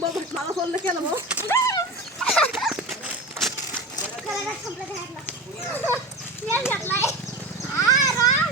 बघ मला सोडलं केलं भाऊ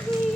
अरे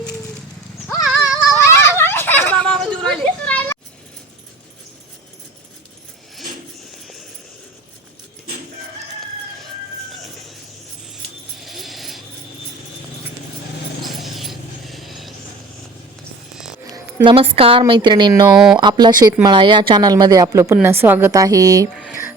नमस्कार मैत्रिणींनो आपला शेतमाळा या चॅनलमध्ये आपलं पुन्हा स्वागत आहे.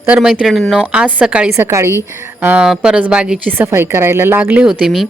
तर मैत्रिणींनो आज सकाळी सकाळी परसबागेची सफाई करायला लागले होते मी.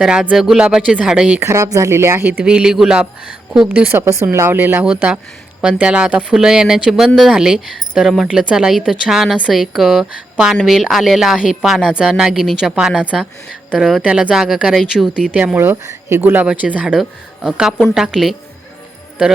तर आज गुलाबाची झाडं ही खराब झालेली आहेत. वेली गुलाब खूप दिवसापासून लावलेला होता पण त्याला आता फुलं येण्याचे बंद झाले. तर म्हटलं चला इथं छान असं एक पानवेल आलेला आहे पानाचा नागिनीच्या पानाचा. तर त्याला जागा करायची होती त्यामुळं हे गुलाबाचे झाडं कापून टाकले. तर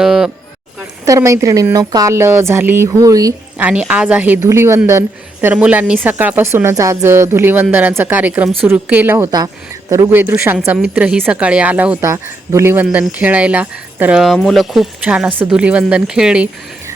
तर मैत्रिणींनो काल झाली होळी आणि आज आहे धुलिवंदन. तर मुलांनी सकाळपासूनच आज धुलिवंदनाचा कार्यक्रम सुरू केला होता. तर ऋग्वेद मित्रही सकाळी आला होता धुलिवंदन खेळायला. तर मुलं खूप छान असं धुलिवंदन खेळली.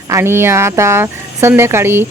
आणि आता संध्याकाळी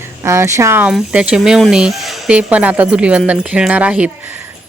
श्याम त्याचे मेवणे ते पण आता धुलिवंदन खेळणार आहेत.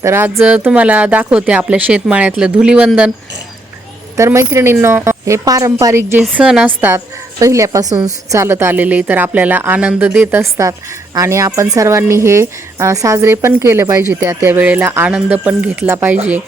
तर आज तुम्हाला दाखवते आपल्या शेतमाळ्यातलं धुलिवंदन. तर मैत्रिणींनो हे पारंपरिक जे सण असतात पहिल्यापासून चालत आलेले तर आपल्याला आनंद देत असतात. आणि आपण सर्वांनी हे साजरे पण केले पाहिजे त्या त्या वेळेला आनंद पण घेतला पाहिजे.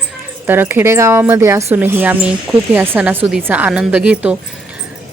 तर खेडेगावामध्ये असूनही आम्ही खूप ह्या सणासुदीचा आनंद घेतो.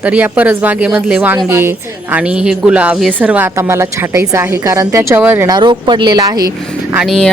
तर या परसबागेमधले वांगे आणि हे गुलाब हे सर्व आता मला छाटायचं आहे कारण त्याच्यावर ना रोग पडलेला आहे. आणि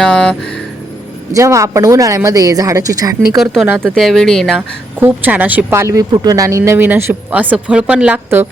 जेव्हा आपण उन्हाळ्यामध्ये झाडाची छाटणी करतो ना तर त्यावेळी ना खूप छान अशी पालवी फुटून आणि नवीन अशी असं फळ पण लागतं.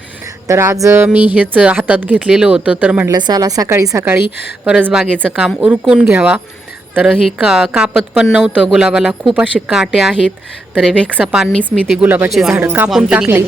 तर आज मी हेच हातात घेतलेलं होतं तर म्हटलं चला सकाळी सकाळी परसबागेचं काम उरकून घ्यावा. तर हे का कापत पण नव्हतं. गुलाबाला खूप असे काटे आहेत. तर हे वेक्सा पाणीच मी ते गुलाबाचे झाडं कापून टाकले.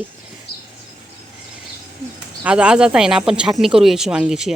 आज आज आता आहे ना आपण छाटणी करू याची वांगीची.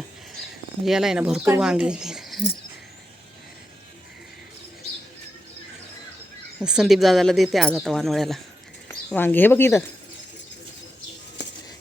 याला आहे ना भरपूर वांगे. संदीप दादाला देते आज आता वानवळ्याला वांगे हे बघ इथं.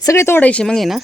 सगळे तोडायचे मग आहे ना?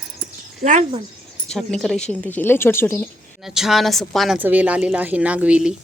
लहानपण छाटणी करायची त्याची. लय छोटे छोटे नाही छान असं पानाचं वेल आलेलं आहे नागवेली.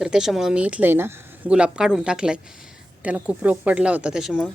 तर त्याच्यामुळं मी इथलं आहे ना गुलाब काढून टाकलाय. त्याला खूप रोग पडला होता त्याच्यामुळं.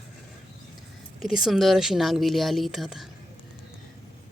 किती सुंदर अशी नागवेली आली इथं आता.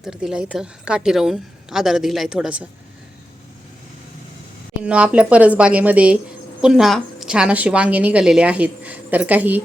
तर तिला इथं काठी राहून आधार दिला आहे थोडासा. न आपल्या परसबागेमध्ये पुन्हा छान अशी वांगे निघालेले आहेत. तर काही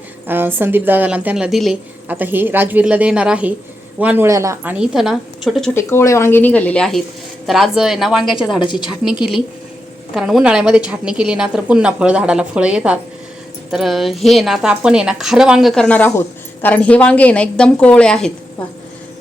संदीप दादाला त्यांना दिले. आता हे राजवीरला देणार आहे वानवळ्याला आणि इथं ना छोटे छोटे कवळे वांगे निघालेले आहेत. तर आज आहे ना वांग्याच्या झाडाची छाटणी केली. कारण उन्हाळ्यामध्ये छाटणी केली ना तर पुन्हा फळझाडाला फळं येतात. तर हे ना आता आपण आहे ना खारं वांगं करणार आहोत. कारण हे वांगे आहे ना एकदम कोवळे आहेत.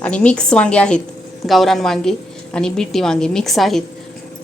आणि मिक्स वांगे आहेत. गावरान वांगे आणि बीटी वांगे मिक्स आहेत.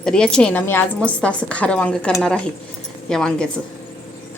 तर याचे आहे ना मी आज मस्त असं खारं वांगं करणार आहे या वांग्याचं.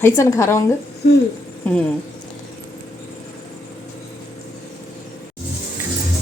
खायचं ना खारं वांगं.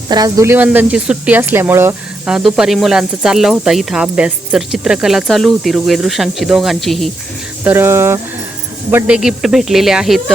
तर आज धुलिवंदनची सुट्टी असल्यामुळं दुपारी मुलांचं चाललं होता इथं अभ्यास. तर चित्रकला चालू होती ऋग्वेद ऋषांची दोघांचीही. तर बड्डे गिफ्ट भेटलेले आहेत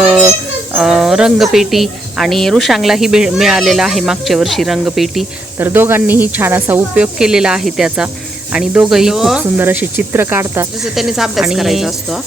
रंगपेटी आणि ऋषांगलाही भे मिळालेला आहे मागच्या वर्षी रंगपेटी. तर दोघांनीही छान असा उपयोग केलेला आहे त्याचा. आणि दोघंही खूप सुंदर असे चित्र काढतात. जसं त्यांनीच अभ्यास करायचा असतो.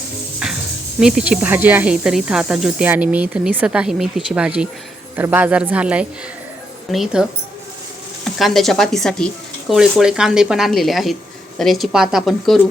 मेथीची भाजी आहे तर इथं आता ज्योती आणि मी इथं निसत आहे मेथीची भाजी. तर बाजार झाला आहे आणि इथं कांद्याच्या पातीसाठी कोळे कोळे कांदे पण आणलेले आहेत. तर याची पात आपण करू.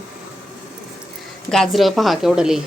गाजरं पहा केवढले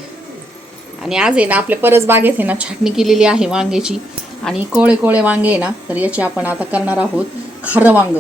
आणि आज आहे ना आपल्या परस बागेत आहे ना छाटणी केलेली आहे वांग्याची. आणि कोळे कोळे वांगे आहे ना तर याची आपण आता करणार आहोत खारं वांग.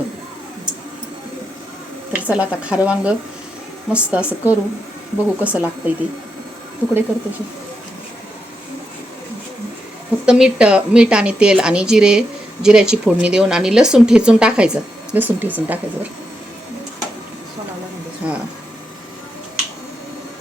तर चला आता खारं वांग मस्त असं करू. बघू कसं लागतंय ते. तुकडे करतो. फक्त मीठ मीठ आणि तेल आणि जिरे जिऱ्याची फोडणी देऊन आणि लसूण ठेचून टाकायचं. लसूण ठेचून टाकायचं बरं. हां.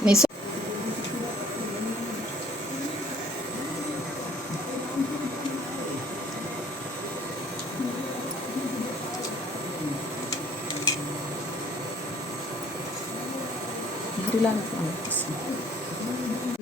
नाही सो-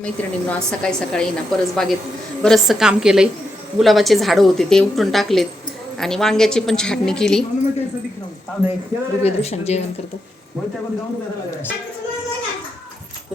मैत्रिणींनो आज सकाळी सकाळी ना परस बागेत बरंचसं काम केलंय. गुलाबाचे झाडं होते ते उपटून टाकलेत. आणि वांग्याची पण छाटणी केली. जेवण करतो.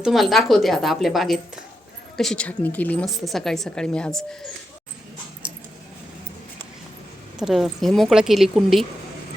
तुम्हाला दाखवते आता आपल्या बागेत कशी छाटणी केली. मस्त सकाळी सकाळी मी आज. तर हे मोकळं केली कुंडी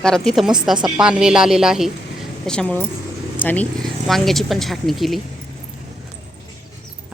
कारण तिथं मस्त असा पानवेल आलेला आहे. त्याच्यामुळं आणि वांग्याची पण छाटणी केली.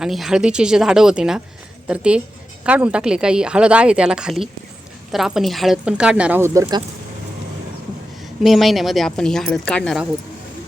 आणि हळदीचे जे झाडं होते ना तर ते काढून टाकले. काही हळद आहे त्याला खाली. तर आपण ही हळद पण काढणार आहोत बरं का? मे महिन्यामध्ये आपण ही हळद काढणार आहोत.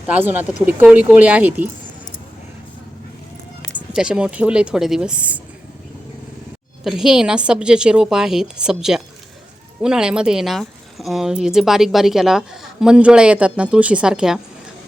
तर अजून आता थोडी कोवळी कोवळी आहे ती. त्याच्यामुळे ठेवलं आहे थोडे दिवस. तर हे ना सब्जाचे रोपं आहेत सब्जा उन्हाळ्यामध्ये आहे ना हे जे बारीक बारीक याला मंजुळ्या येतात ना तुळशीसारख्या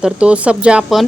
तर तो सब्जा आपण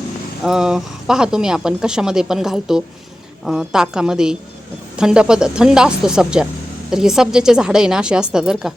पाहतो मी आपण कशामध्ये पण घालतो. ताकामध्ये थंड पद थंड असतो सब्जा. तर हे सब्जाचे झाडं आहे ना असे असतात बरं का.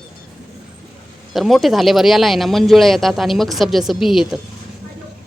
तर मोठे झाल्यावर याला आहे ना मंजुळा येतात आणि मग सब्जाचं बी येतं.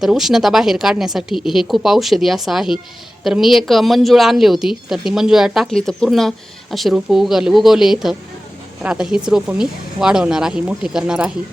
तर उष्णता बाहेर काढण्यासाठी हे खूप औषधी असं आहे. तर मी एक मंजुळा आणली होती तर ती मंजुळा टाकली तर पूर्ण असे रोपं उगवले उगवले इथं. तर आता हीच रोपं मी वाढवणार आहे मोठे करणार आहे.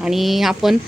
आणि आपण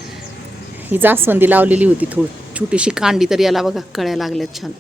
ही जास्वंदी लावलेली होती थोडी छोटीशी कांडी तर याला बघा कळ्या लागल्यात छान.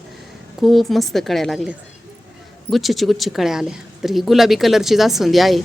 खूप मस्त कळ्या लागल्यात गुच्छची गुच्छ कळ्या आल्या. तर ही गुलाबी कलरची जास्वंदी आहे.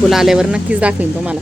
फुलं आल्यावर नक्कीच दाखवीन तुम्हाला.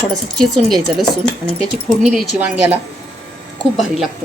थोडंसं चिचून घ्यायचं लसूण आणि त्याची फोडणी द्यायची वांग्याला. खूप भारी लागतं.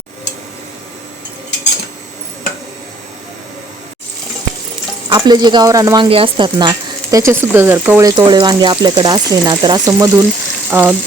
आपले जे गावरान वांगे असतात ना त्याचे सुद्धा जर कवळे कवळे वांगे आपल्याकडे असले ना तर असं मधून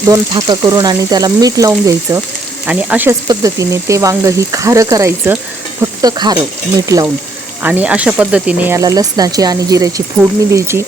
दोन फाका करून आणि त्याला मीठ लावून घ्यायचं. आणि अशाच पद्धतीने ते वांग ही खारं करायचं फक्त खारं मीठ लावून. आणि अशा पद्धतीने याला लसणाची आणि जिऱ्याची फोडणी द्यायची.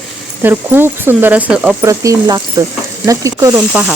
तर खूप सुंदर असं अप्रतिम लागतं. नक्की करून पहा.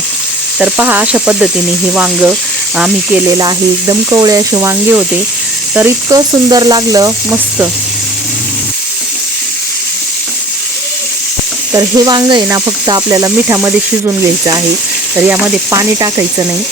तर पहा अशा पद्धतीने हे वांग आम्ही केलेलं आहे. एकदम कवळे असे वांगे होते. तर इतकं सुंदर लागलं. मस्त. तर हे वांग आहे ना फक्त आपल्याला मिठामध्ये शिजून घ्यायचं आहे. तर यामध्ये पाणी टाकायचं नाही.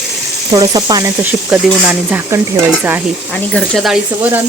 थोडंसं पाण्याचं शिपका देऊन आणि झाकण ठेवायचं आहे. आणि घरच्या डाळीचं वरण.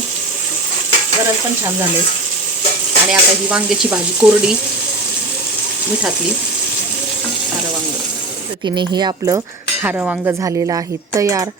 वरण पण छान झालं आणि आता ही वांग्याची भाजी कोरडी मिठातली. खारं वांग. पद्धतीने हे आपलं खारं वांग झालेलं आहे. तयार.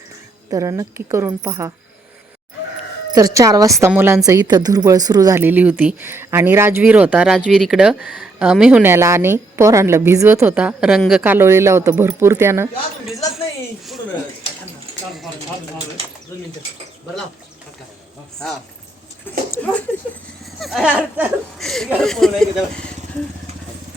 तर नक्की करून पहा. तर चार वाजता मुलांचं इथं धुरबळ सुरू झालेली होती. आणि राजवीर होता. राजवीर इकडं मेहुण्याला आणि पोरांना भिजवत होता. रंग कालवलेला होता भरपूर त्यानं.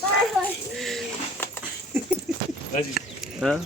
Bye bye. Huh?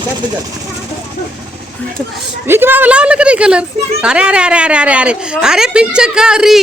त्यात त्याच्यात. विकी बाबा लावलं का नाही कलर अरे अरे अरे अरे अरे अरे अरे पिच्चकारी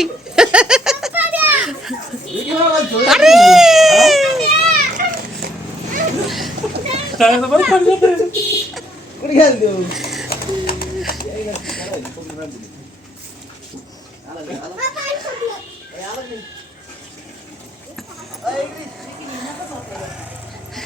अरे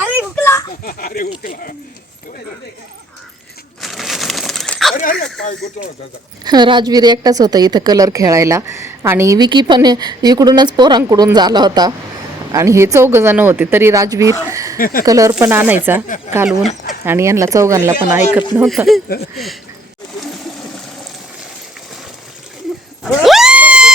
अरे हुकला अरे उकला अरे अरे काय गोठला होता आता. राजवीर एकटाच होता इथं कलर खेळायला. आणि विकी पण इकडूनच पोरांकडून झाला होता. आणि हे चौघ जण होते तरी राजवीर कलर पण आणायचा कालवून आणि यांना चौघांना पण ऐकत नव्हतं.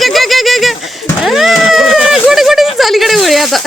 ग- ग- ग- ग- ग. आ, गोडी गोडी झाली कडे गोळी आता.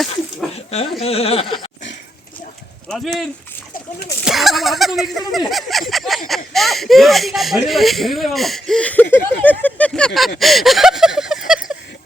राजवीर. बाबा,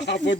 आपण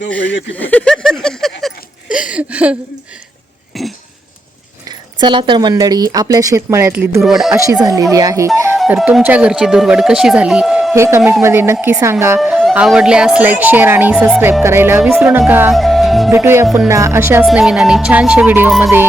चला तर मंडळी आपल्या शेतमाळ्यातली धुरवड अशी झालेली आहे. तर तुमच्या घरची धुरवड कशी झाली हे कमेंटमध्ये नक्की सांगा. आवडल्यास लाईक शेअर आणि सबस्क्राईब करायला विसरू नका. भेटूया पुन्हा अशाच नवीन आणि छानशा व्हिडिओमध्ये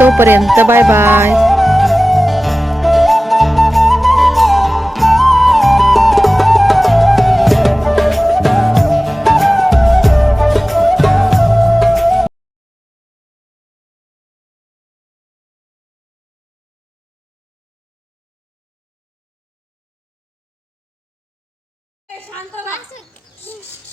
तोपर्यंत बाय बाय